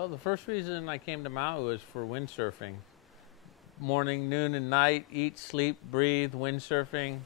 Well, the first reason I came to Maui was for windsurfing. Morning, noon, and night, eat, sleep, breathe, windsurfing.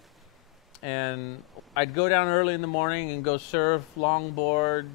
And I'd go down early in the morning and go surf, longboard,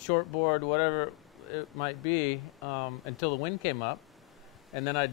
shortboard, whatever it might be, um, until the wind came up. And then I'd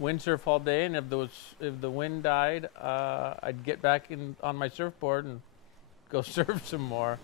windsurf all day, and if, was, if the wind died, uh, I'd get back in on my surfboard and go surf some more.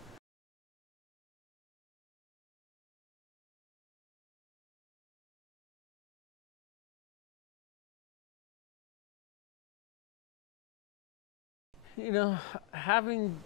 You know, having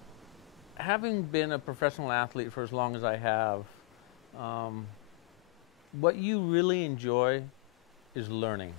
having been a professional athlete for as long as I have, um, what you really enjoy is learning.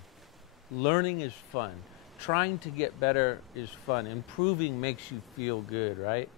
Learning is fun. Trying to get better is fun. Improving makes you feel good, right?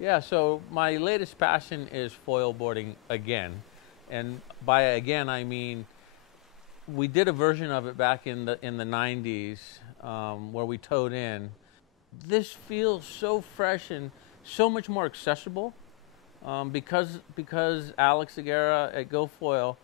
Yeah, so my latest passion is foil boarding again. And by again, I mean we did a version of it back in the in the 90s um, where we towed in. This feels so fresh and so much more accessible um, because because Alex Aguera at GoFoil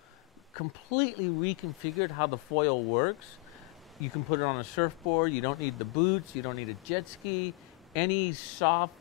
completely reconfigured how the foil works. You can put it on a surfboard. You don't need the boots. You don't need a jet ski. Any soft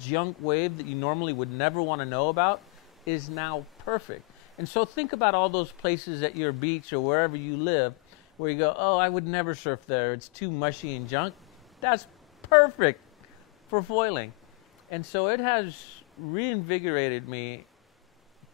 junk wave that you normally would never want to know about is now perfect. And so think about all those places at your beach or wherever you live where you go, oh, I would never surf there. It's too mushy and junk. That's perfect for foiling. And so it has reinvigorated me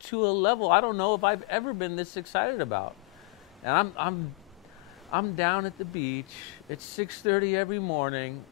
to a level I don't know if I've ever been this excited about. And I'm I'm I'm down at the beach. It's 6:30 every morning.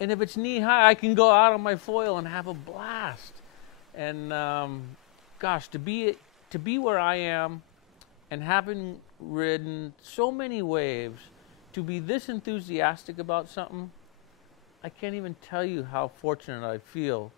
And if it's knee high, I can go out on my foil and have a blast. And um, gosh, to be it to be where I am and having ridden so many waves, to be this enthusiastic about something, I can't even tell you how fortunate I feel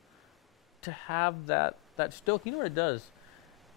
to have that that stoke. You know what it does?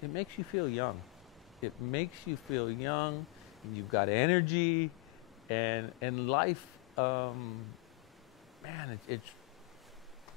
It makes you feel young. It makes you feel young. You've got energy, and and life. Um, man, it, it's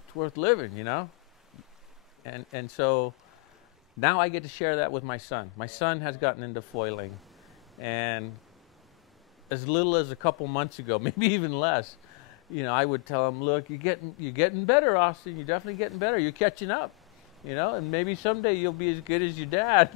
it's worth living, you know. And and so now I get to share that with my son. My son has gotten into foiling, and as little as a couple months ago, maybe even less, you know, I would tell him, "Look, you're getting you're getting better, Austin. You're definitely getting better. You're catching up, you know, and maybe someday you'll be as good as your dad."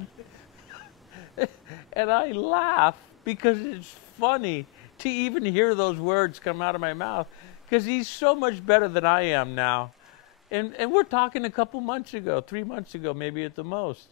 and I laugh because it's funny to even hear those words come out of my mouth because he's so much better than I am now. And, and we're talking a couple months ago, three months ago, maybe at the most.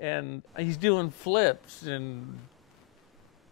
And he's doing flips and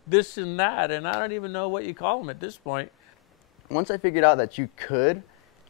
this and that. And I don't even know what you call them at this point. Once I figured out that you could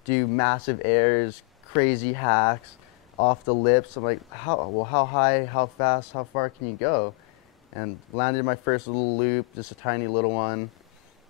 do massive airs, crazy hacks off the lips, I'm like, how, well, how high, how fast, how far can you go? And landed my first little loop, just a tiny little one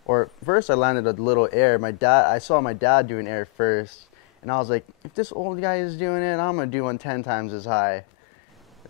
or first I landed a little air. My dad, I saw my dad doing air first, and I was like, if this old guy is doing it, I'm gonna do one ten times as high.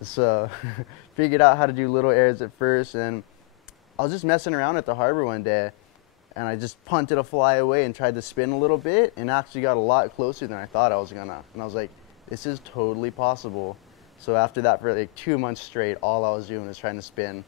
So, figured out how to do little airs at first, and I was just messing around at the harbor one day, and I just punted a fly away and tried to spin a little bit, and actually got a lot closer than I thought I was gonna. And I was like, this is totally possible. So after that, for like two months straight, all I was doing was trying to spin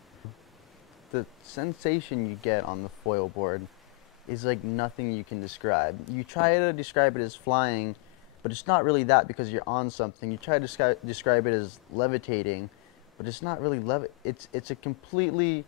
the sensation you get on the foil board is like nothing you can describe. You try to describe it as flying, but it's not really that because you're on something. You try to descri- describe it as levitating, but it's not really levi- it's it's a completely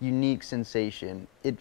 unique sensation. It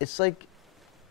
it's like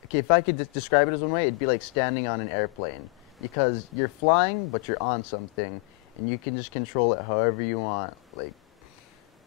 okay, if I could de- describe it as one way, it'd be like standing on an airplane because you're flying but you're on something and you can just control it however you want. Like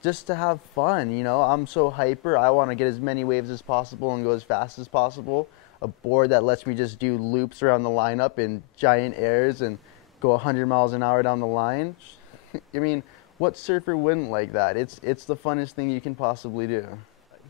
just to have fun, you know. I'm so hyper. I want to get as many waves as possible and go as fast as possible. A board that lets me just do loops around the lineup in giant airs and go 100 miles an hour down the line. I mean, what surfer wouldn't like that? It's it's the funnest thing you can possibly do.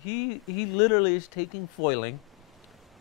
He he literally is taking foiling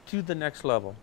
to the next level.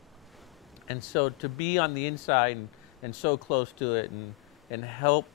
And so to be on the inside and, and so close to it and and help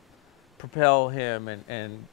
propel him and, and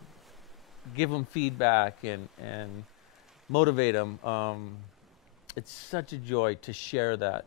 give them feedback and, and motivate them. Um, it's such a joy to share that,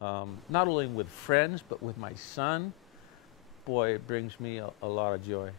um, not only with friends, but with my son. Boy, it brings me a, a lot of joy.